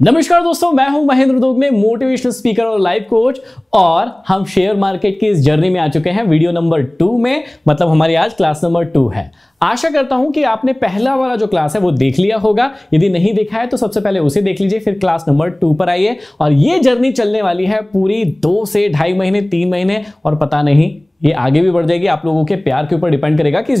नमस्कार दोस्तों, मैं हूँ महेंद्र दोगने मोटिवेशनल स्पीकर और लाइफ कोच और हम शेयर मार्केट की इस जर्नी में आ चुके हैं वीडियो नंबर टू में मतलब हमारी आज क्लास नंबर टू है। आशा करता हूँ कि आपने पहला वाला जो क्लास है, वो देख लिया होगा। यदि नहीं देखा है तो सबसे पहले उसे देख लीजिए, फिर क्लास नंबर टू पर आइए। और ये जर्नी चलने वाली है पूरी दो से ढाई महीने, तीन महीने, और पता नहीं ये आगे भी बढ़ जाएगी। आप लोगों के प्यार के ऊपर डिपेंड करेगा कि इस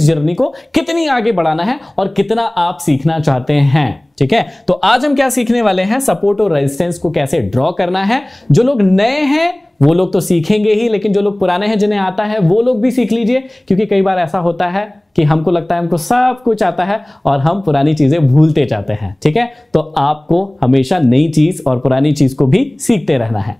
जर्नी को कितनी आगे बढ़ाना है और कितना आप सीखना चाहते हैं, ठीक है? तो आज हम क्या सीखने वाले हैं? सपोर्ट और रेजिस्टेंस को कैसे ड्रॉ करना है? जो लोग नए हैं, वो लोग तो सीखेंगे ही, लेकिन जो लोग पुराने हैं, जिन्हें आता है, वो लोग भी सीख लीजिए, क्योंकि कई बार ऐसा होता है कि हमको लगता है हमको सब कुछ आता है और हम पुरानी चीज़ें भूलते जाते हैं, ठीक है? तो आपको हमेशा नई चीज़ और पुरानी चीज़ को भी सीखते रहना है।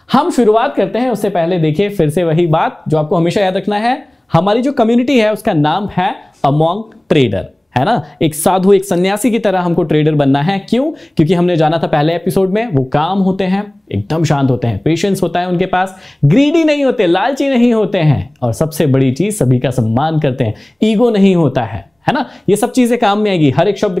हम शुरुआत करते हैं, उससे पहले देखिए, फिर से वही बात जो आपको हमेशा याद रखना है। हमारी जो कम्युनिटी है, उसका नाम है अमोंग ट्रेडर है ना? एक साधु, एक सन्यासी की तरह हमको ट्रेडर बनना है। क्यों? क्योंकि हमने जाना था पहले एपिसोड में, वो काम होते हैं, एकदम शांत होते हैं पेशेंस होता है उनके पास ग्रीडी नहीं होते, लालची नहीं होते हैं। और सबसे बड़ी चीज़, सभी का सम्मान करते हैं। ईगो नहीं होता है है ना? ये सब चीज़ें काम में आएगी, हर एक शब्द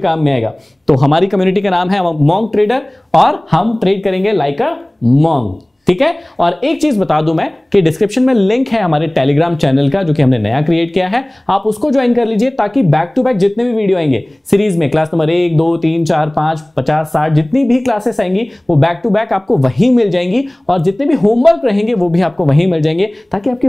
काम में आएगा। तो हमारी कम्युनिटी का नाम है मॉन्ग ट्रेडर और हम ट्रेड करेंगे लाइक अ मॉन्ग ठीक है? और एक चीज़ बता दूँ मैं कि डिस्क्रिप्शन में लिंक है हमारे टेलीग्राम चैनल का, जो कि हमने नया क्रिएट किया है। आप उसको ज्वाइन कर लीजिए ताकि बैक टू बैक जितने भी वीडियो आएँगे सीरीज़ में क्लास नंबर एक, दो, तीन, चार, पाँच, पचास, साठ, जितनी भी क्लासेस आएँगी, वो बैक टू बैक आपको वहीं मिल जाएँगी और जितने भी होमवर्क रहेंगे, वो भी आपको वहीं मिल जाएँगे ताकि आपकी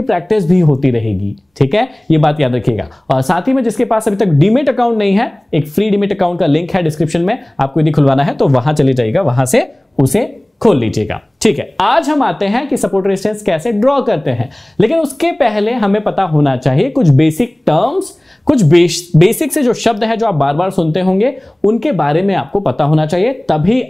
प्रैक्टिस भी होती रहेगी। ठीक है? ये बात याद रखिएगा। और साथ ही में जिसके पास अभी तक डीमेट अकाउंट नहीं है, एक फ्री डीमेट अकाउंट का लिंक है डिस्क्रिप्शन में, आपको यदि खुलवाना है तो वहाँ चले जाएगा वहाँ से उसे खोल लीजिएगा। ठीक है, आज हम आते हैं कि सपोर्ट रेजिस्टेंस कैसे ड्रॉ करते हैं। लेकिन उसके पहले हमें पता होना चाहिए, कुछ बेसिक टर्म्स कुछ बेसिक से जो शब्द है जो आप बार बार सुनते होंगे, उनके बारे में आपको पता होना चाहिए, तभी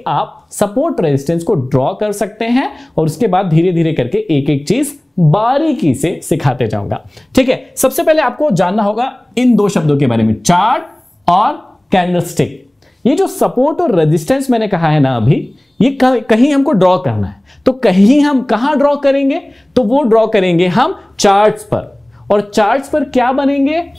आप सपोर्ट रेजिस्टेंस को ड्रॉ कर सकते हैं और उसके बाद धीरे धीरे करके एक एक चीज़ बारीकी से सिखाते जाऊँगा। ठीक है, सबसे पहले आपको जानना होगा इन दो शब्दों के बारे में चार्ट और कैंडलस्टिक ये जो सपोर्ट और रेजिस्टेंस मैंने कहा है ना अभी ये कहीं हमको ड्रॉ करना है। तो कहीं हम कहाँ ड्रॉ करेंगे? तो वो ड्रॉ करेंगे हम चार्ट्स पर। और चार्ट्स पर क्या बनेंगे?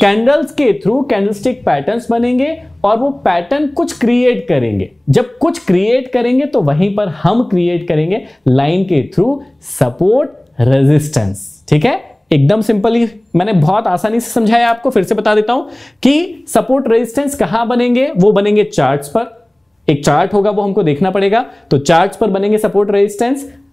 कैंडल्स के थ्रू कैंडलस्टिक पैटर्न्स बनेंगे और वो पैटर्न कुछ क्रिएट करेंगे। जब कुछ क्रिएट करेंगे तो वहीं पर हम क्रिएट करेंगे लाइन के थ्रू सपोर्ट रेजिस्टेंस ठीक है? एकदम सिंपल ही। मैंने बहुत आसानी से समझाया आपको, फिर से बता देता हूँ कि सपोर्ट रेजिस्टेंस कहाँ बनेंगे? वो बनेंगे चार्ट्स पर। एक चार्ट होगा, वो हमको देखना पड़ेगा। तो चार्ट्स पर बनेंगे सपोर्ट रेजिस्टेंस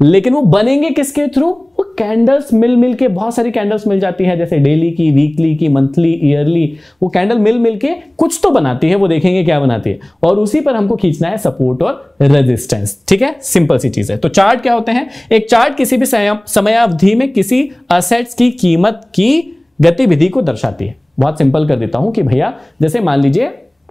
लेकिन वो बनेंगे किसके थ्रू वो कैंडल्स मिल मिल के, बहुत सारी कैंडल्स मिल जाती है, जैसे डेली की वीकली की मंथली ईयरली वो कैंडल मिल मिल के कुछ तो बनाती है, वो देखेंगे क्या बनाती है। और उसी पर हमको खींचना है सपोर्ट और रेजिस्टेंस ठीक है? सिंपल सी चीज़ है। तो चार्ट क्या होते हैं? एक चार्ट किसी भी समयावधि में किसी असेट्स की कीमत की गतिविधि को दर्शाती है। बहुत सिंपल कर देता हूँ कि भैया, जैसे मान लीजिए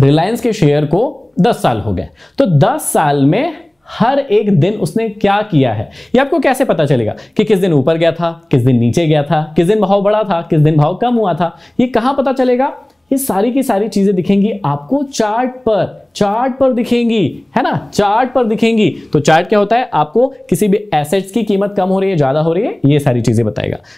रिलायंस के शेयर को 10 साल हो गए। तो 10 साल में हर एक दिन उसने क्या किया है? ये आपको कैसे पता चलेगा कि किस दिन ऊपर गया था, किस दिन नीचे गया था, किस दिन भाव बढ़ा था, किस दिन भाव कम हुआ था? ये कहाँ पता चलेगा? ये सारी की सारी चीज़ें दिखेंगी आपको, चार्ट पर। चार्ट पर दिखेंगी, है ना? चार्ट पर दिखेंगी। तो चार्ट क्या होता है? आपको किसी भी एसेट्स की कीमत कम हो रही है, ज़्यादा हो रही है, ये सारी चीज़ें बताएगा।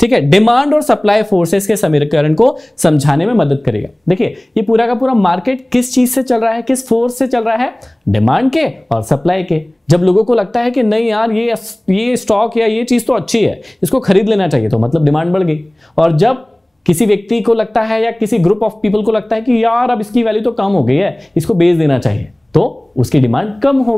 ठीक है? डिमांड और सप्लाई फोर्सेस के समीकरण को समझाने में मदद करेगा। देखिए, ये पूरा का पूरा मार्केट किस चीज़ से चल रहा है, किस फोर्स से चल रहा है? डिमांड के और सप्लाई के। जब लोगों को लगता है कि नहीं यार, ये ये स्टॉक या ये चीज़ तो अच्छी है, इसको खरीद लेना चाहिए तो मतलब डिमांड बढ़ गई। और जब किसी व्यक्ति को लगता है या किसी ग्रुप ऑफ़ पीपल को लगता है कि यार, अब इसकी वैल्यू तो कम हो गई है, इसको बेच देना चाहिए। तो उसकी डिमांड कम हो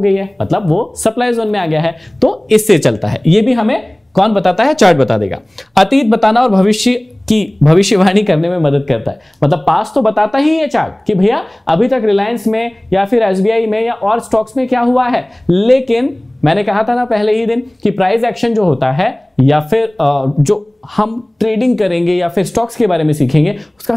गई है मतलब वो सप्लाई जोन में आ गया है तो इससे चलता है। ये भी हमें कौन बताता है? चार्ट बता देगा। अतीत बताना और भविष्य की भविष्यवाणी करने में मदद करता है। मतलब पास तो बताता ही है चार्ट कि भैया, अभी तक रिलायंस में या फिर एसबीआई में या और स्टॉक्स में क्या हुआ है? लेकिन मैंने कहा था ना पहले ही दिन कि प्राइस एक्शन जो होता है या फिर जो हम ट्रेडिंग करेंगे या फिर स्टॉक्स के बारे में सीखेंगे, उसका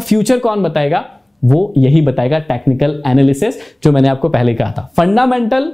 फ्यूचर कौन बताएगा? वो यही बताएगा टेक्निकल एनालिसिस जो मैंने आपको पहले कहा था। फंडामेंटल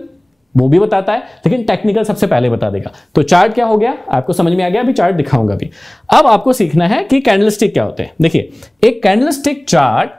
वो भी बताता है, लेकिन टेक्निकल सबसे पहले बता देगा। तो चार्ट क्या हो गया? आपको समझ में आ गया? अभी चार्ट दिखाऊँगा भी अब आपको सीखना है कि कैंडलस्टिक क्या होते हैं। देखिए, एक कैंडलस्टिक चार्ट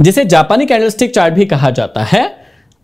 जिसे जापानी कैंडलस्टिक चार्ट भी कहा जाता है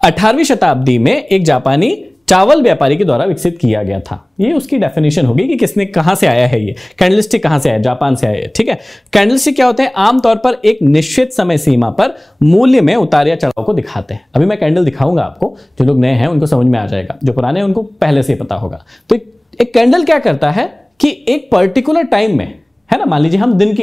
18वीं शताब्दी में एक जापानी चावल व्यापारी के द्वारा विकसित किया गया था। ये उसकी डेफिनेशन होगी कि किसने कहाँ से आया है ये। कैंडलस्टिक कहाँ से आया? जापान से आया। है ठीक है? कैंडलस्टिक क्या होते हैं? आमतौर पर एक निश्चित समय सीमा पर मूल्य में उतार या चढ़ाव को दिखाते हैं। अभी मैं कैंडल दिखाऊँगा आपको। जो लोग नए हैं, उनको समझ में आ जाएगा। जो पुराने हैं, उनको पहले से पता होगा। तो एक कैंडल क्या करता है कि एक पर्टिकुलर टाइम में, है ना? मान लीजिए हम दिन की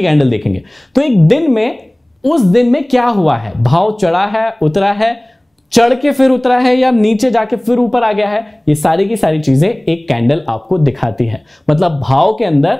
कैंडल देखेंगे। तो एक दिन में, उस दिन में क्या हुआ है? भाव चढ़ा है, उतरा है चढ़ के फिर उतरा है या नीचे जाके फिर ऊपर आ गया है, ये सारी की सारी चीज़ें एक कैंडल आपको दिखाती है। मतलब भाव के अंदर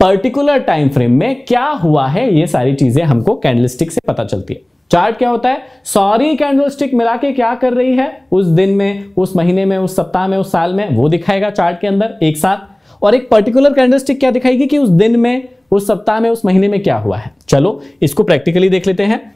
पर्टिकुलर टाइम फ्रेम में क्या हुआ है, ये सारी चीज़ें हमको कैंडलस्टिक से पता चलती है। चार्ट क्या होता है? सॉरी कैंडलस्टिक मिला के क्या कर रही है? उस दिन में, उस महीने में, उस सप्ताह में, उस साल में, वो दिखाएगा चार्ट के अंदर एक साथ। और एक पर्टिकुलर कैंडलस्टिक क्या दिखाएगी कि उस दिन में, उस सप्ताह में, उस महीने में क्या हुआ है? चलो, इसको प्रैक्टिकली देख लेते हैं।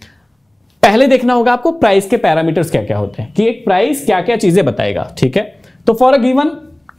पहले देखना होगा आपको प्राइस के पैरामीटर्स क्या क्या होते हैं, कि एक प्राइस क्या क्या चीज़ें बताएगा, ठीक है? तो for a given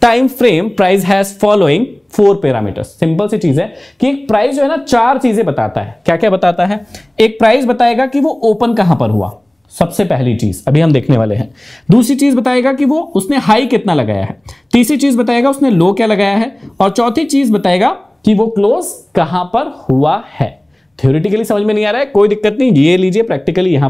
time frame price has following four parameters simple सी चीज़ है कि एक प्राइस जो है ना, चार चीज़ें बताता है। क्या क्या बताता है? एक प्राइस बताएगा कि वो ओपन कहाँ पर हुआ। सबसे पहली चीज़, अभी हम देखने वाले हैं। दूसरी चीज़ बताएगा कि वो उसने हाई कितना लगाया है। तीसरी चीज़ बताएगा उसने लो क्या लगाया है। और चौथी चीज़ बताएगा कि वो क्लोज कहाँ पर हुआ है। थ्योरिटिकली समझ में नहीं आ रहा है, कोई दिक्कत नहीं, ये लीजिए प्रैक्टिकली यहाँ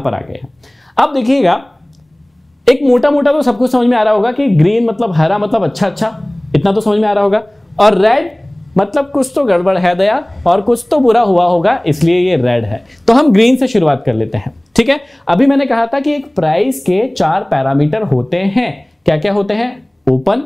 पर आ गए अब देखिएगा, एक मोटा मोटा तो सबको समझ में आ रहा होगा कि ग्रीन मतलब हरा मतलब अच्छा अच्छा इतना तो समझ में आ रहा होगा। और रेड मतलब कुछ तो गड़बड़ है दया, और कुछ तो बुरा हुआ होगा, इसलिए ये रेड है। तो हम ग्रीन से शुरुआत कर लेते हैं, ठीक है? अभी मैंने कहा था कि एक प्राइस के चार पैरामीटर होते हैं। क्या क्या होते हैं? ओपन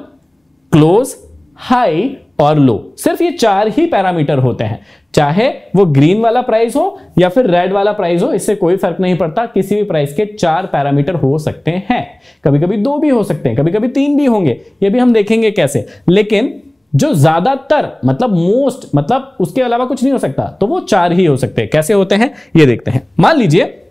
क्लोज हाई और लो सिर्फ़ ये चार ही पैरामीटर होते हैं। चाहे वो ग्रीन वाला प्राइस हो या फिर रेड वाला प्राइस हो, इससे कोई फ़र्क नहीं पड़ता, किसी भी प्राइस के चार पैरामीटर हो सकते हैं। कभी कभी दो भी हो सकते हैं कभी कभी तीन भी होंगे, ये भी हम देखेंगे कैसे। लेकिन जो ज़्यादातर मतलब मोस्ट मतलब उसके अलावा कुछ नहीं हो सकता तो वो चार ही हो सकते हैं। कैसे होते हैं? ये देखते हैं। मान लीजिए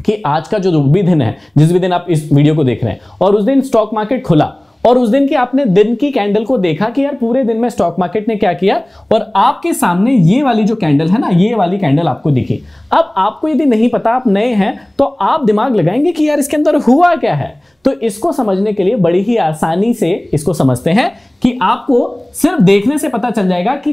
कि आज का जो भी दिन है, जिस भी दिन आप इस वीडियो को देख रहे हैं, और उस दिन स्टॉक मार्केट खुला और उस दिन की आपने दिन की कैंडल को देखा कि यार पूरे दिन में स्टॉक मार्केट ने क्या किया? और आपके सामने ये वाली जो कैंडल है ना, ये वाली कैंडल आपको दिखी। अब आपको यदि नहीं पता, आप नए हैं तो आप दिमाग लगाएँगे कि यार इसके अंदर हुआ क्या है? तो इसको समझने के लिए बड़ी ही आसानी से इसको समझते हैं कि आपको सिर्फ़ देखने से पता चल जाएगा कि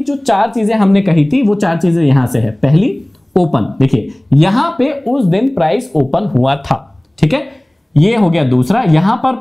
जो चार चीज़ें हमने कही थी, वो चार चीज़ें यहाँ से है। पहली ओपन देखिए, यहाँ पे उस दिन प्राइस ओपन हुआ था, ठीक है? ये हो गया दूसरा, यहाँ पर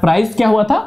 प्राइस क्या हुआ था?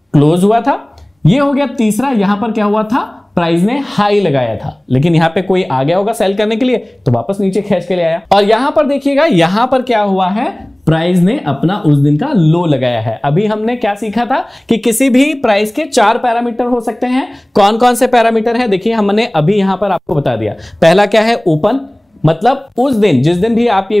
क्लोज हुआ था। ये हो गया तीसरा, यहाँ पर क्या हुआ था? प्राइस ने हाई लगाया था। लेकिन यहाँ पे कोई आ गया होगा सेल करने के लिए तो वापस नीचे खींच के ले आया। और यहाँ पर देखिएगा, यहाँ पर क्या हुआ है? प्राइस ने अपना उस दिन का लो लगाया है। अभी हमने क्या सीखा था कि किसी भी प्राइस के चार पैरामीटर हो सकते हैं। कौन कौन से पैरामीटर है? देखिए, हमने अभी यहाँ पर आपको बता दिया। पहला क्या है? ओपन मतलब उस दिन, जिस दिन भी आप ये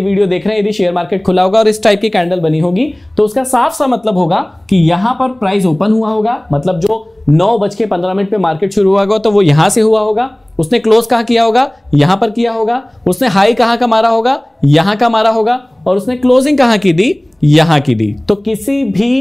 वीडियो देख रहे हैं, यदि शेयर मार्केट खुला होगा और इस टाइप की कैंडल बनी होगी तो उसका साफ़ सा मतलब होगा कि यहाँ पर प्राइस ओपन हुआ होगा। मतलब जो नौ बज के पंद्रह मिनट पे मार्केट शुरू हुआ होगा तो वो यहाँ से हुआ होगा। उसने क्लोज कहा किया होगा? यहाँ पर किया होगा। उसने हाई कहाँ का मारा होगा? यहाँ का मारा होगा। और उसने क्लोजिंग कहाँ की दी? यहाँ की दी। तो किसी भी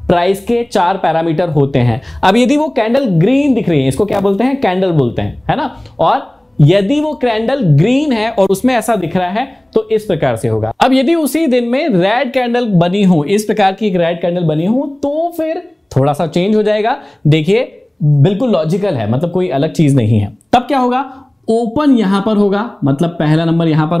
प्राइस के चार पैरामीटर होते हैं। अब यदि वो कैंडल ग्रीन दिख रही है, इसको क्या बोलते हैं? कैंडल बोलते हैं, है ना? और यदि वो कैंडल ग्रीन है और उसमें ऐसा दिख रहा है तो इस प्रकार से होगा। अब यदि उसी दिन में रेड कैंडल बनी हो, इस प्रकार की एक रेड कैंडल बनी हो तो फिर थोड़ा सा चेंज हो जाएगा। देखिए, बिल्कुल लॉजिकल है मतलब कोई अलग चीज़ नहीं है। तब क्या होगा? ओपन यहाँ पर होगा मतलब पहला नंबर यहाँ पर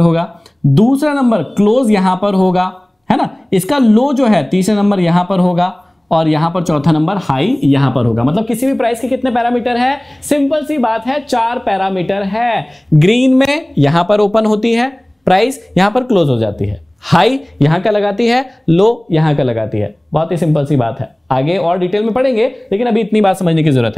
होगा। दूसरा नंबर क्लोज यहाँ पर होगा, है ना? इसका लो जो है, तीसरा नंबर यहाँ पर होगा। और यहाँ पर चौथा नंबर हाई यहाँ पर होगा। मतलब किसी भी प्राइस के कितने पैरामीटर है? सिंपल सी बात है, चार पैरामीटर है। ग्रीन में यहाँ पर ओपन होती है प्राइस यहाँ पर क्लोज हो जाती है। हाई यहाँ का लगाती है लो यहाँ का लगाती है। बहुत ही सिंपल सी बात है। आगे और डिटेल में पढ़ेंगे, लेकिन अभी इतनी बात समझने की ज़रूरत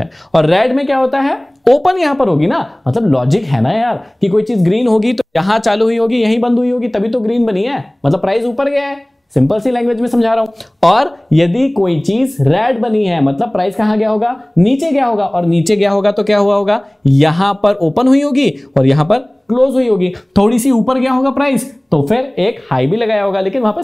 है। और रेड में क्या होता है? ओपन यहाँ पर होगी ना? मतलब लॉजिक है ना यार, कि कोई चीज़ ग्रीन होगी तो यहाँ चालू हुई होगी, यहीं बंद हुई होगी, तभी तो ग्रीन बनी है। मतलब प्राइस ऊपर गया है। सिंपल सी लैंग्वेज में समझा रहा हूँ। और यदि कोई चीज़ रेड बनी है मतलब प्राइस कहाँ गया होगा? नीचे गया होगा। और नीचे गया होगा तो क्या हुआ होगा? यहाँ पर ओपन हुई होगी और यहाँ पर क्लोज हुई होगी। थोड़ी सी ऊपर गया होगा प्राइस तो फिर एक हाई भी लगाया होगा, लेकिन वहाँ पर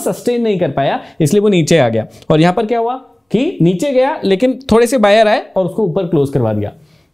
सस्टेन नहीं कर पाया, इसलिए वो नीचे आ गया। और यहाँ पर क्या हुआ? कि नीचे गया, लेकिन थोड़े से बायर आए और उसको ऊपर क्लोज करवा दिया।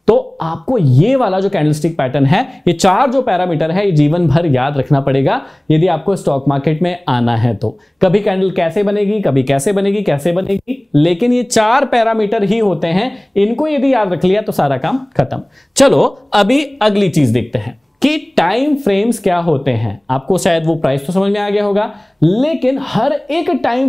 तो आपको ये वाला जो कैंडलस्टिक पैटर्न है, ये चार जो पैरामीटर है, ये जीवन भर याद रखना पड़ेगा, यदि आपको स्टॉक मार्केट में आना है तो। कभी कैंडल कैसे बनेगी, कभी कैसे बनेगी कैसे बनेगी, लेकिन ये चार पैरामीटर ही होते हैं, इनको यदि याद रख लिया तो सारा काम खत्म। चलो, अभी अगली चीज़ देखते हैं कि टाइम फ्रेम्स क्या होते हैं। आपको शायद वो प्राइस तो समझ में आ गया होगा, लेकिन हर एक टाइम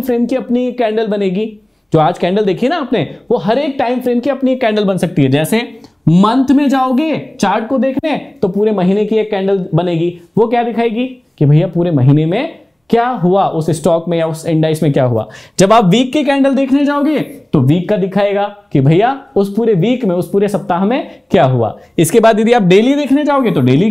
फ्रेम की अपनी कैंडल बनेगी। जो आज कैंडल देखी ना आपने, वो हर एक टाइम फ्रेम की अपनी कैंडल बन सकती है। जैसे मंथ में जाओगे चार्ट को देखने तो पूरे महीने की एक कैंडल बनेगी। वो क्या दिखाएगी? कि भैया, पूरे महीने में क्या हुआ? उस स्टॉक में या उस इंडाइस में क्या हुआ? जब आप वीक की कैंडल देखने जाओगे तो वीक का दिखाएगा कि भैया, उस पूरे वीक में, उस पूरे सप्ताह में क्या हुआ? इसके बाद यदि आप डेली देखने जाओगे तो डेली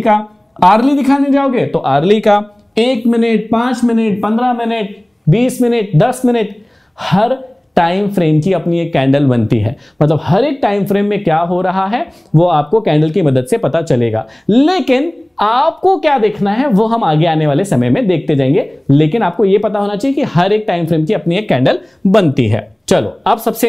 का, आर्ली दिखाने जाओगे तो आर्ली का एक मिनट, पाँच मिनट, पंद्रह मिनट, बीस मिनट, दस मिनट, हर टाइम फ्रेम की अपनी एक कैंडल बनती है। मतलब हर एक टाइम फ्रेम में क्या हो रहा है, वो आपको कैंडल की मदद से पता चलेगा। लेकिन आपको क्या देखना है, वो हम आगे आने वाले समय में देखते जाएँगे। लेकिन आपको यह पता होना चाहिए कि हर एक टाइम फ्रेम की अपनी एक कैंडल बनती है। चलो, अब सबसे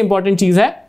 इंपॉर्टेंट चीज़ है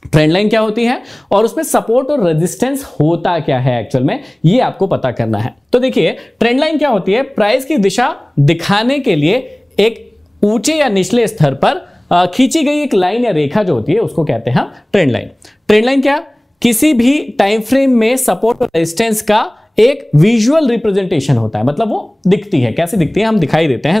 ट्रेंड लाइन क्या होती है और उसमें सपोर्ट और रेजिस्टेंस होता क्या है एक्चुअल में, ये आपको पता करना है। तो देखिए ट्रेंड लाइन क्या होती है? प्राइस की दिशा दिखाने के लिए एक ऊँचे या निचले स्तर पर खींची गई एक लाइन या रेखा जो होती है, उसको कहते हैं ट्रेंड लाइन ट्रेंड लाइन क्या? किसी भी टाइम फ्रेम में सपोर्ट और रेजिस्टेंस का एक विजुअल रिप्रेजेंटेशन होता है। मतलब वो दिखती है। कैसे दिखती है? हम दिखाई देते हैं।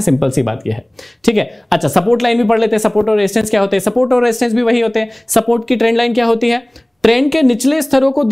सिंपल सी बात ये है। ठीक है? अच्छा सपोर्ट लाइन भी पढ़ लेते हैं। सपोर्ट और रेजिस्टेंस क्या होते हैं? सपोर्ट और रेजिस्टेंस भी वही होते हैं। सपोर्ट की ट्रेंड लाइन क्या होती है? ट्रेंड के निचले स्तरों को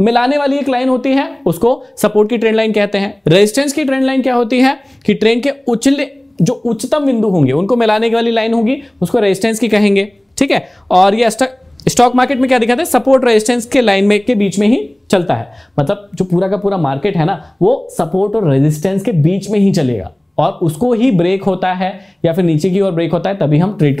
मिलाने वाली एक लाइन होती है। उसको सपोर्ट की ट्रेंड लाइन कहते हैं। रेजिस्टेंस की ट्रेंड लाइन क्या होती है? कि ट्रेंड के उचले जो उच्चतम बिंदु होंगे, उनको मिलाने वाली लाइन होगी, उसको रेजिस्टेंस की कहेंगे, ठीक है? और ये स्टॉक मार्केट में क्या दिखाते हैं? सपोर्ट रेजिस्टेंस के लाइन में, के बीच में ही चलता है। मतलब जो पूरा का पूरा मार्केट है ना, वो सपोर्ट और रेजिस्टेंस के बीच में ही चलेगा। और उसको ही ब्रेक होता है, या फिर नीचे की ओर ब्रेक होता है, तभी हम ट्रेड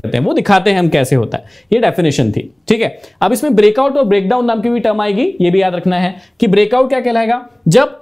करते हैं। वो दिखाते हैं हम कैसे होता है। ये डेफिनेशन थी, ठीक है? अब इसमें ब्रेकआउट और ब्रेकडाउन नाम की भी टर्म आएगी, ये भी याद रखना है कि ब्रेकआउट क्या कहलाएगा? जब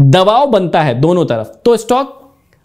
दबाव बनता है दोनों तरफ़ तो स्टॉक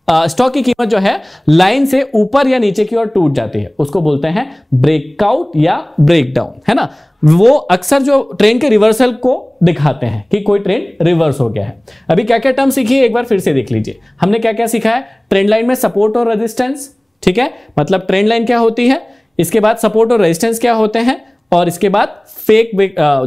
स्टॉक की कीमत जो है लाइन से ऊपर या नीचे की ओर टूट जाती है। उसको बोलते हैं ब्रेकआउट या ब्रेकडाउन है ना? वो अक्सर जो ट्रेन के रिवर्सल को दिखाते हैं कि कोई ट्रेन रिवर्स हो गया है। अभी क्या क्या टर्म सीखिए एक बार फिर से देख लीजिए। हमने क्या क्या सीखा है? ट्रेंड लाइन में सपोर्ट और रेजिस्टेंस ठीक है? मतलब ट्रेंड लाइन क्या होती है? इसके बाद सपोर्ट और रेजिस्टेंस क्या होते हैं? और इसके बाद फेक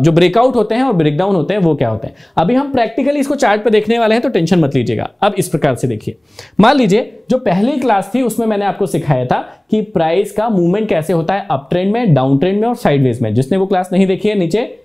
जो ब्रेकआउट होते हैं और ब्रेकडाउन होते हैं, वो क्या होते हैं? अभी हम प्रैक्टिकली इसको चार्ट पे देखने वाले हैं तो टेंशन मत लीजिएगा। अब इस प्रकार से देखिए। मान लीजिए, जो पहली क्लास थी, उसमें मैंने आपको सिखाया था कि प्राइस का मूवमेंट कैसे होता है अप ट्रेंड में डाउन ट्रेंड में और साइडवेज में। जिसने वो क्लास नहीं देखी है, नीचे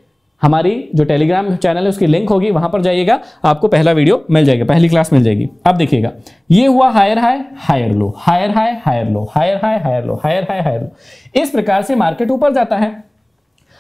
हमारी जो टेलीग्राम चैनल है, उसकी लिंक होगी, वहाँ पर जाइएगा, आपको पहला वीडियो मिल जाएगा, पहली क्लास मिल जाएगी। अब देखिएगा, ये हुआ higher high higher low higher high higher low higher high higher low higher high higher low इस प्रकार से मार्केट ऊपर जाता है।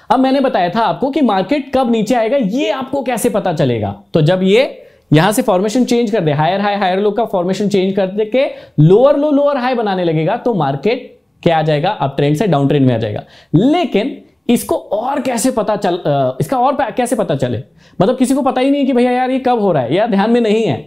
अब मैंने बताया था आपको कि मार्केट कब नीचे आएगा, ये आपको कैसे पता चलेगा? तो जब ये यहाँ से फॉर्मेशन चेंज कर दे हायर हाई हायर लो का फॉर्मेशन चेंज कर दे के लोअर लो लोअर हाई बनाने लगेगा तो मार्केट क्या आ जाएगा? अप ट्रेंड से डाउन ट्रेंड में आ जाएगा। लेकिन इसको और कैसे पता चल इसका और कैसे पता चले? मतलब किसी को पता ही नहीं कि भैया यार ये कब हो रहा है यार ध्यान में नहीं है।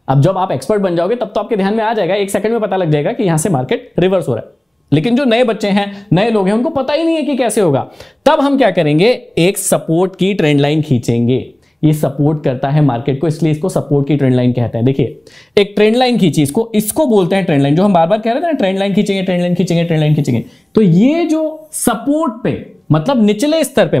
अब जब आप एक्सपर्ट बन जाओगे, तब तो आपके ध्यान में आ जाएगा, एक सेकंड में पता लग जाएगा कि यहाँ से मार्केट रिवर्स हो रहा है। लेकिन जो नए बच्चे हैं, नए लोग हैं, उनको पता ही नहीं है कि कैसे होगा। तब हम क्या करेंगे? एक सपोर्ट की ट्रेंड लाइन खींचेंगे। ये सपोर्ट करता है मार्केट को, इसलिए इसको सपोर्ट की ट्रेंड लाइन कहते हैं। देखिए, एक ट्रेंड लाइन खींची, इसको इसको बोलते हैं ट्रेंड लाइन जो हम बार बार कह रहे थे ना ट्रेंड लाइन खींचेंगे ट्रेंड लाइन खींचेंगे ट्रेंड लाइन खींचेंगे। तो ये जो सपोर्ट पे मतलब निचले स्तर पे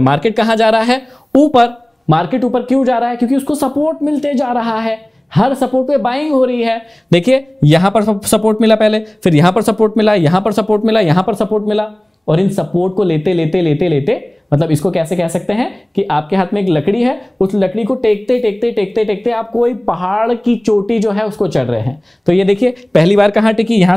मार्केट कहाँ जा रहा है? ऊपर मार्केट ऊपर क्यों जा रहा है? क्योंकि उसको सपोर्ट मिलते जा रहा है। हर सपोर्ट पे बाइंग हो रही है। देखिए, यहाँ पर सपोर्ट मिला पहले, फिर यहाँ पर सपोर्ट मिला, यहाँ पर सपोर्ट मिला, यहाँ पर सपोर्ट मिला। और इन सपोर्ट को लेते लेते लेते लेते मतलब इसको कैसे कह सकते हैं कि आपके हाथ में एक लकड़ी है, उस लकड़ी को टेकते टेकते टेकते टेकते आप कोई पहाड़ की चोटी जो है उसको चढ़ रहे हैं। तो ये देखिए, पहली बार कहाँ टिकी? यहाँ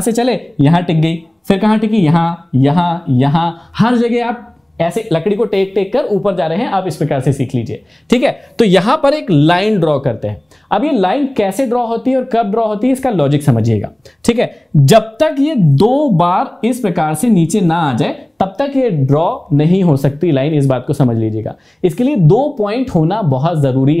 से चले, यहाँ टिक गई। फिर कहाँ टिकी? यहाँ यहाँ यहाँ। हर जगह आप ऐसे लकड़ी को टेक टेक कर ऊपर जा रहे हैं, आप इस प्रकार से सीख लीजिए। ठीक है? तो यहाँ पर एक लाइन ड्रॉ करते हैं। अब ये लाइन कैसे ड्रॉ होती है और कब ड्रॉ होती है, इसका लॉजिक समझिएगा। ठीक है? जब तक ये दो बार इस प्रकार से नीचे ना आ जाए, तब तक ये ड्रॉ नहीं हो सकती लाइन, इस बात को समझ लीजिएगा। इसके लिए दो पॉइंट होना बहुत ज़रूरी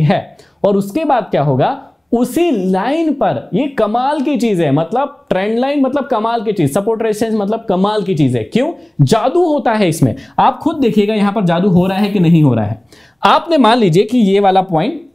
है। और उसके बाद क्या होगा? उसी लाइन पर, ये कमाल की चीज़ है मतलब ट्रेंड लाइन मतलब कमाल की चीज़ सपोर्ट रेजिस्टेंस मतलब कमाल की चीज़ है। क्यों? जादू होता है इसमें। आप खुद देखिएगा यहाँ पर जादू हो रहा है कि नहीं हो रहा है। आपने मान लीजिए कि ये वाला पॉइंट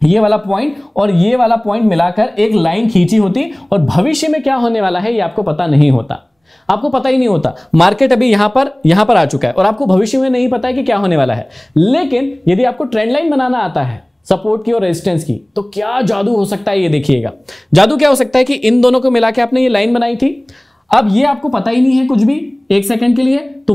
ये वाला पॉइंट और ये वाला पॉइंट मिलाकर एक लाइन खींची होती और भविष्य में क्या होने वाला है, ये आपको पता नहीं होता। आपको पता ही नहीं होता। मार्केट अभी यहाँ पर यहाँ पर आ चुका है और आपको भविष्य में नहीं पता है कि क्या होने वाला है। लेकिन यदि आपको ट्रेंड लाइन बनाना आता है सपोर्ट की और रेजिस्टेंस की तो क्या जादू हो सकता है ये देखिएगा। जादू क्या हो सकता है कि इन दोनों को मिला के आपने ये लाइन बनाई थी। अब ये आपको पता ही नहीं है कुछ भी, एक सेकंड के लिए। तो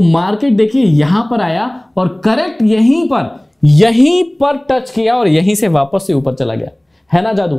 मार्केट देखिए, यहाँ पर आया और करेक्ट यहीं पर यहीं पर टच किया और यहीं से वापस से ऊपर चला गया। है ना, जादू?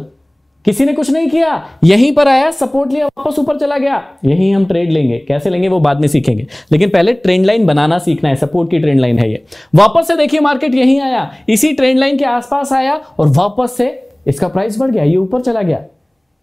किसी ने कुछ नहीं किया। यहीं पर आया सपोर्ट लिया, वापस ऊपर चला गया। यहीं हम ट्रेड लेंगे। कैसे लेंगे, वो बाद में सीखेंगे। लेकिन पहले ट्रेंड लाइन बनाना सीखना है। सपोर्ट की ट्रेंड लाइन है ये। वापस से देखिए मार्केट यहीं आया। इसी ट्रेंड लाइन के आसपास आया और वापस से इसका प्राइस बढ़ गया, ये ऊपर चला गया।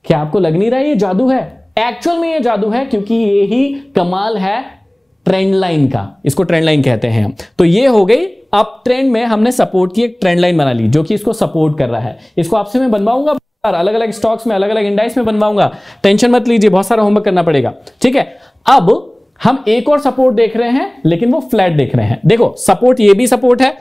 क्या आपको लग नहीं रहा है ये जादू है? एक्चुअल में ये जादू है, क्योंकि ये ही कमाल है ट्रेंड लाइन का, इसको ट्रेंड लाइन कहते हैं हम। तो ये हो गई, अब ट्रेंड में हमने सपोर्ट की एक ट्रेंड लाइन बना ली, जो कि इसको सपोर्ट कर रहा है। इसको आपसे मैं बनवाऊँगा अलग अलग स्टॉक्स में अलग अलग इंडाइस में बनवाऊँगा। टेंशन मत लीजिए, बहुत सारा होमवर्क करना पड़ेगा, ठीक है? अब हम एक और सपोर्ट देख रहे हैं, लेकिन वो फ्लैट देख रहे हैं। देखो सपोर्ट ये भी सपोर्ट है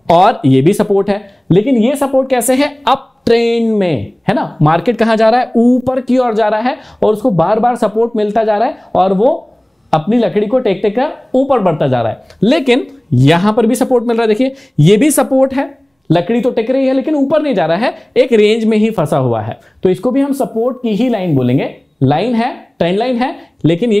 और ये भी सपोर्ट है, लेकिन ये सपोर्ट कैसे है? अप ट्रेंड में, है ना? मार्केट कहाँ जा रहा है? ऊपर की ओर जा रहा है और उसको बार बार सपोर्ट मिलता जा रहा है और वो अपनी लकड़ी को टेक टेक कर ऊपर बढ़ता जा रहा है। लेकिन यहाँ पर भी सपोर्ट मिल रहा है। देखिए, ये भी सपोर्ट है। लकड़ी तो टिक रही है, लेकिन ऊपर नहीं जा रहा है। एक रेंज में ही फंसा हुआ है। तो इसको भी हम सपोर्ट की ही लाइन बोलेंगे। लाइन है ट्रेंड लाइन है, लेकिन ये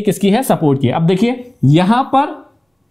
किसकी है? सपोर्ट की अब देखिए, यहाँ पर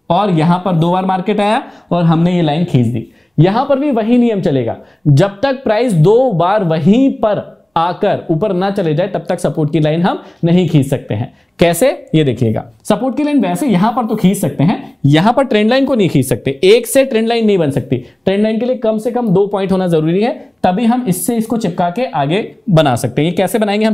और यहाँ पर दो बार मार्केट आया और हमने ये लाइन खींच दी। यहाँ पर भी वही नियम चलेगा। जब तक प्राइस दो बार वहीं पर आकर ऊपर ना चले जाए, तब तक सपोर्ट की लाइन हम नहीं खींच सकते हैं। कैसे? ये देखिएगा। सपोर्ट की लाइन वैसे यहाँ पर तो खींच सकते हैं, यहाँ पर ट्रेंड लाइन को नहीं खींच सकते। एक से ट्रेंड लाइन नहीं बन सकती। ट्रेंड लाइन के लिए कम से कम दो पॉइंट होना ज़रूरी है, तभी हम इससे इसको चिपका के आगे बना सकते हैं। ये कैसे बनाएँगे हम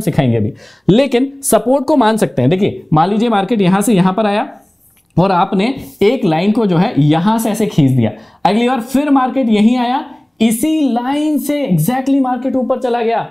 सिखाएँगे अभी। लेकिन सपोर्ट को मान सकते हैं। देखिए, मान लीजिए मार्केट यहाँ से यहाँ पर आया और आपने एक लाइन को जो है यहाँ से ऐसे खींच दिया। अगली बार फिर मार्केट यहीं आया, इसी लाइन से एग्जैक्टली मार्केट ऊपर चला गया।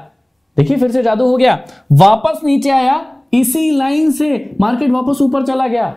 देखिए फिर से जादू हो गया। वापस नीचे आया, इसी लाइन से मार्केट वापस ऊपर चला गया।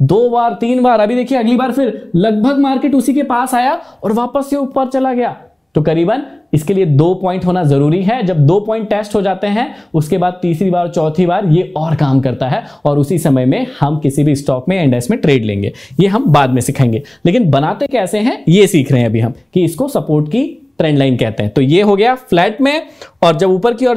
दो बार, तीन बार, अभी देखिए अगली बार फिर लगभग मार्केट उसी के पास आया और वापस से ऊपर चला गया। तो करीबन इसके लिए दो पॉइंट होना ज़रूरी है। जब दो पॉइंट टेस्ट हो जाते हैं, उसके बाद तीसरी बार, चौथी बार ये और काम करता है और उसी समय में हम किसी भी स्टॉक में इंडेक्स में ट्रेड लेंगे। ये हम बाद में सिखाएँगे लेकिन बनाते कैसे हैं, ये सीख रहे हैं अभी हम कि इसको सपोर्ट की ट्रेंड लाइन कहते हैं। तो ये हो गया फ्लैट में और जब ऊपर की ओर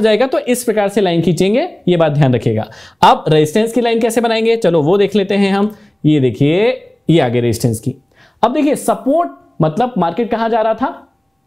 जाएगा तो इस प्रकार से लाइन खींचेंगे, ये बात ध्यान रखिएगा। अब रेजिस्टेंस की लाइन कैसे बनाएँगे? चलो वो देख लेते हैं हम। ये देखिए, ये आगे रेजिस्टेंस की। अब देखिए सपोर्ट मतलब मार्केट कहाँ जा रहा था?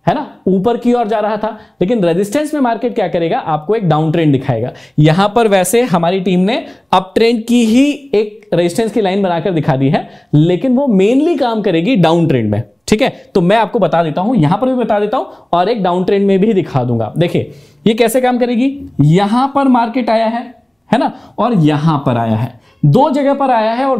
है ना? ऊपर की ओर जा रहा था। लेकिन रेजिस्टेंस में मार्केट क्या करेगा? आपको एक डाउन ट्रेंड दिखाएगा। यहाँ पर वैसे हमारी टीम ने अप ट्रेंड की ही एक रेजिस्टेंस की लाइन बनाकर दिखा दी है, लेकिन वो मेनली काम करेगी डाउन ट्रेंड में। ठीक है? तो मैं आपको बता देता हूँ, यहाँ पर भी बता देता हूँ और एक डाउन ट्रेंड में भी दिखा दूँगा। देखिए, ये कैसे काम करेगी? यहाँ पर मार्केट आया है है ना? और यहाँ पर आया है। दो जगह पर आया है और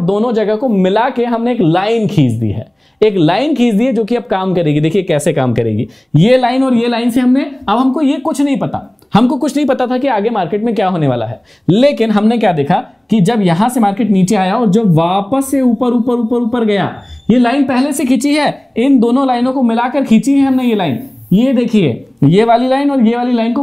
दोनों जगह को मिला के हमने एक लाइन खींच दी है। एक लाइन खींच दी है जो कि अब काम करेगी। देखिए, कैसे काम करेगी? ये लाइन और ये लाइन से हमने, अब हमको ये कुछ नहीं पता। हमको कुछ नहीं पता था कि आगे मार्केट में क्या होने वाला है। लेकिन हमने क्या देखा कि जब यहाँ से मार्केट नीचे आया और जब वापस से ऊपर ऊपर ऊपर ऊपर गया, ये लाइन पहले से खींची है। इन दोनों लाइनों को मिलाकर खींची है हमने ये लाइन। ये देखिए, ये वाली लाइन और ये वाली लाइन को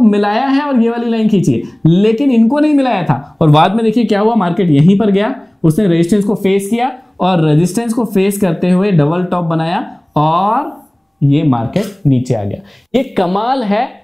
मिलाया है और ये वाली लाइन खींची है। लेकिन इनको नहीं मिलाया था। और बाद में देखिए क्या हुआ, मार्केट यहीं पर गया। उसने रेजिस्टेंस को फेस किया और रेजिस्टेंस को फेस करते हुए डबल टॉप बनाया और ये मार्केट नीचे आ गया। ये कमाल है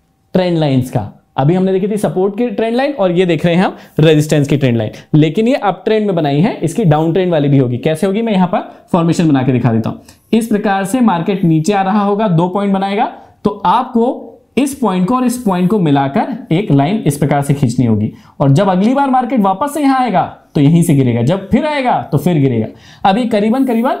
ट्रेंड लाइंस का। अभी हमने देखी थी सपोर्ट की ट्रेंड लाइन और ये देख रहे हैं हम रेजिस्टेंस की ट्रेंड लाइन लेकिन ये अप ट्रेंड में बनाई है, इसकी डाउन ट्रेंड वाली भी होगी। कैसे होगी? मैं यहाँ पर फॉर्मेशन बना के दिखा देता हूँ। इस प्रकार से मार्केट नीचे आ रहा होगा, दो पॉइंट बनाएगा। तो आपको इस पॉइंट को और इस पॉइंट को मिलाकर एक लाइन इस प्रकार से खींचनी होगी। और जब अगली बार मार्केट वापस से यहाँ आएगा तो यहीं से गिरेगा। जब फिर आएगा तो फिर गिरेगा। अभी करीबन करीबन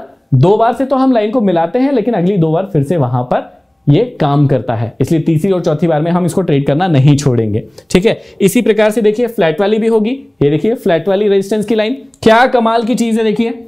दो बार से तो हम लाइन को मिलाते हैं, लेकिन अगली दो बार फिर से वहाँ पर ये काम करता है। इसलिए तीसरी और चौथी बार में हम इसको ट्रेड करना नहीं छोड़ेंगे। ठीक है? इसी प्रकार से देखिए फ्लैट वाली भी होगी। ये देखिए फ्लैट वाली रेजिस्टेंस की लाइन क्या कमाल की चीज़ है, देखिए।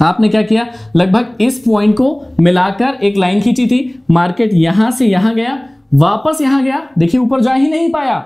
आपने क्या किया? लगभग इस पॉइंट को मिलाकर एक लाइन खींची थी। मार्केट यहाँ से यहाँ गया, वापस यहाँ गया। देखिए, ऊपर जा ही नहीं पाया।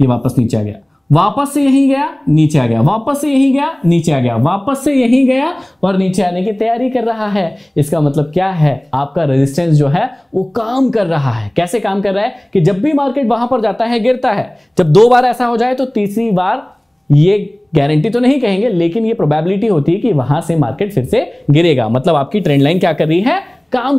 ये वापस नीचे आ गया। वापस से यहीं गया, नीचे आ गया। वापस से यहीं गया, नीचे आ गया। वापस से यहीं गया और नीचे आने की तैयारी कर रहा है। इसका मतलब क्या है? आपका रेजिस्टेंस जो है, वो काम कर रहा है। कैसे काम कर रहा है? कि जब भी मार्केट वहाँ पर जाता है, गिरता है। जब दो बार ऐसा हो जाए तो तीसरी बार ये गारंटी तो नहीं कहेंगे, लेकिन ये प्रोबेबिलिटी होती है कि वहाँ से मार्केट फिर से गिरेगा। मतलब आपकी ट्रेंड लाइन क्या कर रही है? काम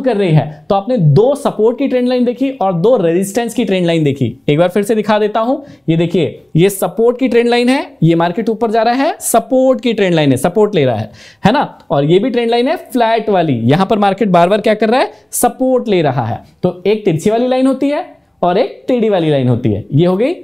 कर रही है। तो आपने दो सपोर्ट की ट्रेंड लाइन देखी और दो रेजिस्टेंस की ट्रेंड लाइन देखी। एक बार फिर से दिखा देता हूँ। ये देखिए, ये सपोर्ट की ट्रेंड लाइन है, ये मार्केट ऊपर जा रहा है सपोर्ट की ट्रेंड लाइन है सपोर्ट ले रहा है। है ना? और ये भी ट्रेंड लाइन है फ्लैट वाली। यहाँ पर मार्केट बार बार क्या कर रहा है? सपोर्ट ले रहा है। तो एक तिरछी वाली लाइन होती है और एक टेढ़ी वाली लाइन होती है। ये हो गई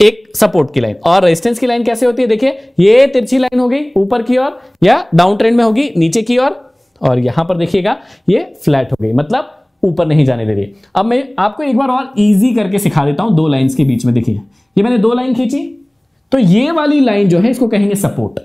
एक सपोर्ट की लाइन और रेजिस्टेंस की लाइन कैसे होती है? देखिए, ये तिरछी लाइन हो गई ऊपर की ओर या डाउन ट्रेंड में होगी, नीचे की ओर। और यहाँ पर देखिएगा, ये फ्लैट हो गई मतलब ऊपर नहीं जाने दे रही। अब मैं आपको एक बार और इजी करके सिखा देता हूँ, दो लाइंस के बीच में देखिए। ये मैंने दो लाइन खींची तो ये वाली लाइन जो है, इसको कहेंगे सपोर्ट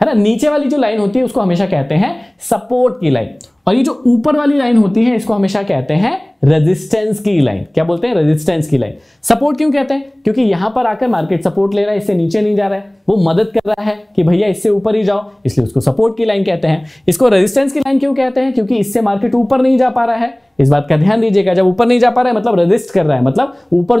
है ना? नीचे वाली जो लाइन होती है, उसको हमेशा कहते हैं सपोर्ट की लाइन और ये जो ऊपर वाली लाइन होती है, इसको हमेशा कहते हैं रेजिस्टेंस की लाइन क्या बोलते हैं? रेजिस्टेंस की लाइन सपोर्ट क्यों कहते हैं? क्योंकि यहाँ पर आकर मार्केट सपोर्ट ले रहा है, इससे नीचे नहीं जा रहा है। वो मदद कर रहा है कि भैया इससे ऊपर ही जाओ, इसलिए उसको सपोर्ट की लाइन कहते हैं। इसको रेजिस्टेंस की लाइन क्यों कहते हैं? क्योंकि इससे मार्केट ऊपर नहीं जा पा रहा है। इस बात का ध्यान दीजिएगा, जब ऊपर नहीं जा पा रहा है मतलब रेजिस्ट कर रहा है। मतलब ऊपर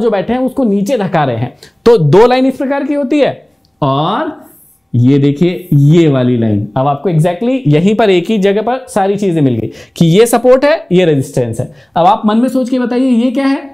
जो बैठे हैं, उसको नीचे धका रहे हैं। तो दो लाइन इस प्रकार की होती है। और ये देखिए, ये वाली लाइन अब आपको एग्जैक्टली exactly यहीं पर एक ही जगह पर सारी चीज़ें मिल गई कि ये सपोर्ट है, ये रेजिस्टेंस है। अब आप मन में सोच के बताइए, ये क्या है?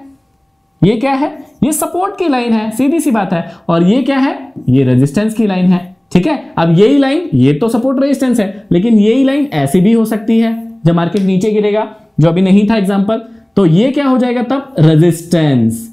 ये क्या है? ये सपोर्ट की लाइन है, सीधी सी बात है। और ये क्या है? ये रेजिस्टेंस की लाइन है, ठीक है? अब यही लाइन ये तो सपोर्ट रेजिस्टेंस है, लेकिन यही लाइन ऐसी भी हो सकती है जब मार्केट नीचे गिरेगा, जो अभी नहीं था एग्ज़ाम्पल तो ये क्या हो जाएगा तब? रेजिस्टेंस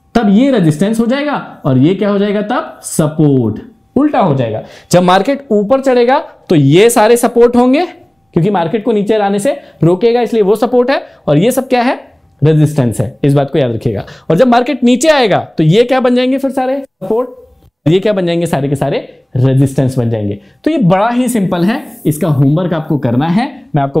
तब ये रेजिस्टेंस हो जाएगा और ये क्या हो जाएगा तब? सपोर्ट उल्टा हो जाएगा। जब मार्केट ऊपर चढ़ेगा तो ये सारे सपोर्ट होंगे, क्योंकि मार्केट को नीचे आने से रोकेगा, इसलिए वो सपोर्ट है। और ये सब क्या है? रेजिस्टेंस है। इस बात को याद रखिएगा। और जब मार्केट नीचे आएगा तो ये क्या बन जाएँगे फिर सारे सपोर्ट ये क्या बन जाएँगे सारे के सारे? रेजिस्टेंस बन जाएँगे। तो ये बड़ा ही सिंपल है। इसका होमवर्क आपको करना है। मैं आपको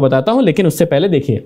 बताता हूँ, लेकिन उससे पहले देखिए।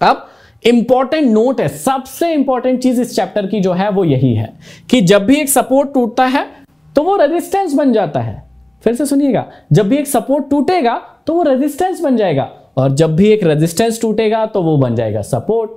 अब इंपॉर्टेंट नोट है। सबसे इंपॉर्टेंट चीज़ इस चैप्टर की जो है, वो यही है कि जब भी एक सपोर्ट टूटता है तो वो रेजिस्टेंस बन जाता है। फिर से सुनिएगा, जब भी एक सपोर्ट टूटेगा तो वो रेजिस्टेंस बन जाएगा। और जब भी एक रेजिस्टेंस टूटेगा तो वो बन जाएगा सपोर्ट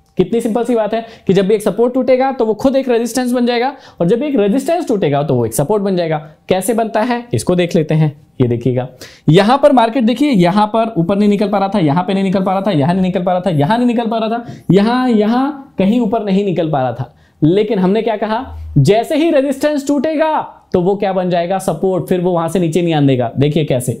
कितनी सिंपल सी बात है कि जब भी एक सपोर्ट टूटेगा तो वो खुद एक रेजिस्टेंस बन जाएगा। और जब भी एक रेजिस्टेंस टूटेगा तो वो एक सपोर्ट बन जाएगा। कैसे बनता है, इसको देख लेते हैं। ये देखिएगा, यहाँ पर मार्केट देखिए, यहाँ पर ऊपर नहीं निकल पा रहा था, यहाँ पे नहीं निकल पा रहा था, यहाँ नहीं निकल पा रहा था, यहाँ नहीं निकल पा रहा था, यहाँ यहाँ कहीं ऊपर नहीं निकल पा रहा था। लेकिन हमने क्या कहा? जैसे ही रेजिस्टेंस टूटेगा तो वो क्या बन जाएगा? सपोर्ट फिर वो वहाँ से नीचे नहीं आने देगा। देखिए कैसे।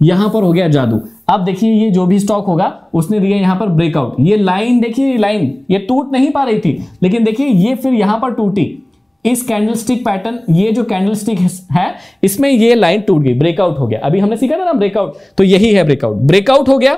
यहाँ पर हो गया जादू। अब देखिए ये जो भी स्टॉक होगा, उसने दिया यहाँ पर ब्रेकआउट ये लाइन देखिए लाइन ये टूट नहीं पा रही थी, लेकिन देखिए ये फिर यहाँ पर टूटी। इस कैंडलस्टिक पैटर्न ये जो कैंडलस्टिक है इसमें ये लाइन टूट गई ब्रेकआउट हो गया। अभी हमने सीखा था ना ब्रेकआउट तो यही है ब्रेकआउट ब्रेकआउट हो गया।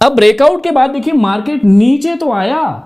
अब ब्रेकआउट के बाद देखिए मार्केट नीचे तो आया।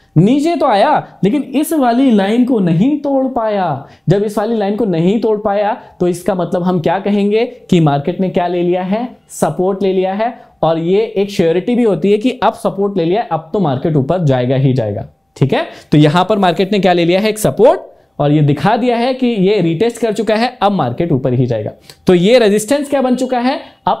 नीचे तो आया, लेकिन इस वाली लाइन को नहीं तोड़ पाया। जब इस वाली लाइन को नहीं तोड़ पाया तो इसका मतलब हम क्या कहेंगे कि मार्केट ने क्या ले लिया है? सपोर्ट ले लिया है, और ये एक श्योरिटी भी होती है कि अब सपोर्ट ले लिया, अब तो मार्केट ऊपर जाएगा ही जाएगा। ठीक है? तो यहाँ पर मार्केट ने क्या ले लिया है? एक सपोर्ट और ये दिखा दिया है कि ये रिटेस्ट कर चुका है, अब मार्केट ऊपर ही जाएगा। तो ये रेजिस्टेंस क्या बन चुका है? अब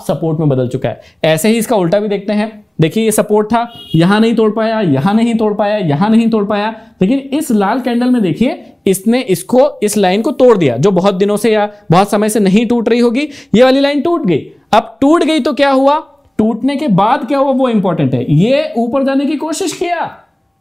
सपोर्ट में बदल चुका है। ऐसे ही इसका उल्टा भी देखते हैं। देखिए ये सपोर्ट था, यहाँ नहीं तोड़ पाया, यहाँ नहीं तोड़ पाया, यहाँ नहीं तोड़ पाया। लेकिन इस लाल कैंडल में देखिए, इसने इसको, इस लाइन को तोड़ दिया, जो बहुत दिनों से या बहुत समय से नहीं टूट रही होगी, ये वाली लाइन टूट गई। अब टूट गई तो क्या हुआ? टूटने के बाद क्या हुआ? वो इंपॉर्टेंट है। ये ऊपर जाने की कोशिश किया,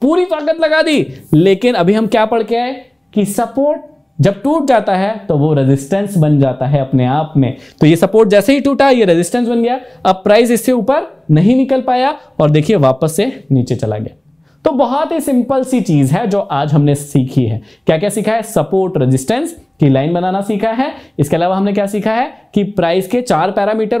पूरी ताकत लगा दी। लेकिन अभी हम क्या पढ़ के आए कि सपोर्ट जब टूट जाता है तो वो रेजिस्टेंस बन जाता है अपने आप में। तो ये सपोर्ट जैसे ही टूटा, ये रेजिस्टेंस बन गया। अब प्राइस इससे ऊपर नहीं निकल पाया और देखिए वापस से नीचे चला गया। तो बहुत ही सिंपल सी चीज़ है जो आज हमने सीखी है। क्या क्या सीखा है? सपोर्ट रेजिस्टेंस की लाइन बनाना सीखा है। इसके अलावा हमने क्या सीखा है कि प्राइस के चार पैरामीटर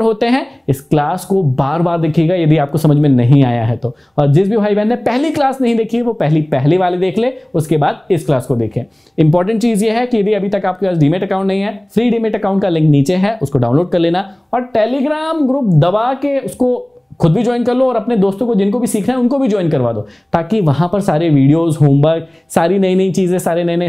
होते हैं। इस क्लास को बार बार देखिएगा, यदि आपको समझ में नहीं आया है तो। और जिस भी भाई बहन ने पहली क्लास नहीं देखी, वो पहली पहली वाली देख ले, उसके बाद इस क्लास को देखें। इंपॉर्टेंट चीज़ ये है कि यदि अभी तक आपके पास डीमेट अकाउंट नहीं है फ्री डीमेट अकाउंट का लिंक नीचे है, उसको डाउनलोड कर लेना। और टेलीग्राम ग्रुप दबा के उसको खुद भी ज्वाइन कर लो और अपने दोस्तों को, जिनको भी सीखना है, उनको भी ज्वाइन करवा दो, ताकि वहाँ पर सारे वीडियोस होमवर्क सारी नई नई चीज़ें, सारे नए नए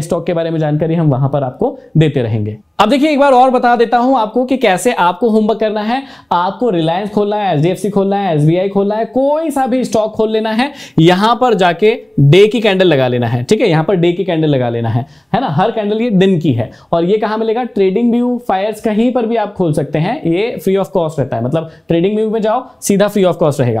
स्टॉक के बारे में जानकारी हम वहाँ पर आपको देते रहेंगे। अब देखिए, एक बार और बता देता हूँ आपको कि कैसे आपको होमवर्क करना है। आपको रिलायंस खोलना है एचडीएफसी खोलना है एसबीआई खोलना है, कोई सा भी स्टॉक खोल लेना है, यहाँ पर जाके डे की कैंडल लगा लेना है, ठीक है? यहाँ पर डे की कैंडल लगा लेना है है ना? हर कैंडल ये दिन की है। और ये कहाँ मिलेगा? ट्रेडिंग व्यू फायर्स कहीं पर भी आप खोल सकते हैं, ये फ्री ऑफ़ कॉस्ट रहता है। मतलब ट्रेडिंग व्यू में जाओ, सीधा फ्री ऑफ़ कॉस्ट रहेगा।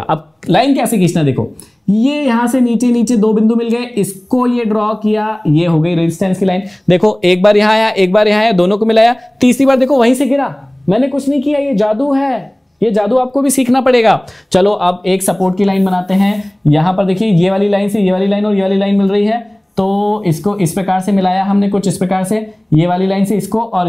अब लाइन कैसे खींचना देखो। ये यहाँ से नीचे नीचे दो बिंदु मिल गए। इसको ये ड्रॉ किया, ये हो गई रेजिस्टेंस की लाइन देखो, एक बार यहाँ आया, एक बार यहाँ आया, दोनों को मिलाया। तीसरी बार देखो, वहीं से गिरा। मैंने कुछ नहीं किया, ये जादू है। ये जादू आपको भी सीखना पड़ेगा। चलो, अब एक सपोर्ट की लाइन बनाते हैं। यहाँ पर देखिए, ये वाली लाइन से ये वाली लाइन और ये वाली लाइन मिल रही है। तो इसको इस प्रकार से मिलाया हमने कुछ इस प्रकार से, ये वाली लाइन से इसको और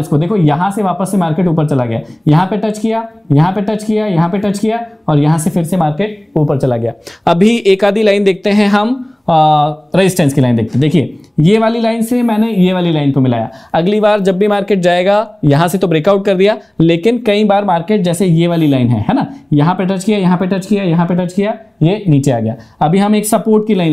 इसको। देखो, यहाँ से वापस से मार्केट ऊपर चला गया। यहाँ पे टच किया, यहाँ पे टच किया, यहाँ पे टच किया और यहाँ से फिर से मार्केट ऊपर चला गया। अभी एक आधी लाइन देखते हैं हम। रेजिस्टेंस की लाइन देखते देखिए, ये वाली लाइन से मैंने ये वाली लाइन को मिलाया। अगली बार जब भी मार्केट जाएगा, यहाँ से तो ब्रेकआउट कर दिया, लेकिन कई बार मार्केट जैसे ये वाली लाइन है है ना? यहाँ पे टच किया, यहाँ पे टच किया, यहाँ पे टच किया, ये नीचे आ गया। अभी हम एक सपोर्ट की लाइन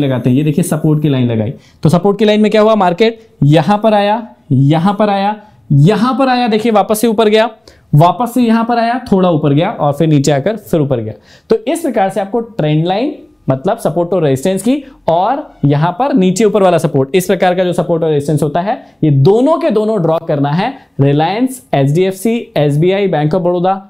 लगाते हैं। ये देखिए सपोर्ट की लाइन लगाई। तो सपोर्ट की लाइन में क्या हुआ? मार्केट यहाँ पर आया, यहाँ पर आया, यहाँ पर आया, देखिए, वापस से ऊपर गया, वापस से यहाँ पर आया, थोड़ा ऊपर गया और फिर नीचे आकर फिर ऊपर गया। तो इस प्रकार से आपको ट्रेंड लाइन मतलब सपोर्ट और रेजिस्टेंस की, और यहाँ पर नीचे ऊपर वाला सपोर्ट इस प्रकार का जो सपोर्ट और रेजिस्टेंस होता है, ये दोनों के दोनों ड्रॉ करना है। Reliance H D F C S B I bank of Baroda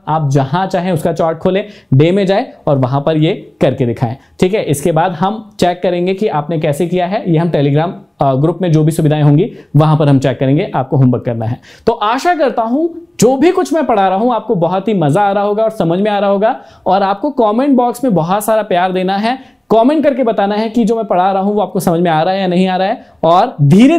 आप जहाँ चाहे उसका चार्ट खोले डे में जाए और वहाँ पर ये करके दिखाएँ। ठीक है, इसके बाद हम चेक करेंगे कि आपने कैसे किया है। ये हम टेलीग्राम ग्रुप में जो भी सुविधाएँ होंगी, वहाँ पर हम चेक करेंगे, आपको होमवर्क करना है। तो आशा करता हूँ, जो भी कुछ मैं पढ़ा रहा हूँ, आपको बहुत ही मज़ा आ रहा होगा और समझ में आ रहा होगा और आपको कमेंट बॉक्स में बहुत सारा प्यार देना है। कमेंट करके बताना है कि जो मैं पढ़ा रहा हूँ, वो आपको समझ में आ रहा है या नहीं आ रहा है। और धीरे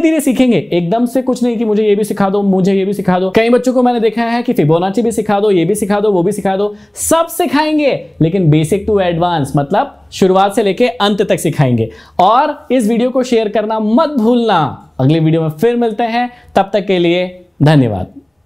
धीरे सीखेंगे। एकदम से कुछ नहीं कि मुझे ये भी सिखा दो, मुझे ये भी सिखा दो। कई बच्चों को मैंने देखा है कि फिबोनाची भी सिखा दो, ये भी सिखा दो, वो भी सिखा दो। सब सिखाएँगे, लेकिन बेसिक टू एडवांस मतलब शुरुआत से लेके अंत तक सिखाएँगे। और इस वीडियो को शेयर करना मत भूलना। अगले वीडियो में फिर मिलते हैं। तब तक के लिए धन्यवाद।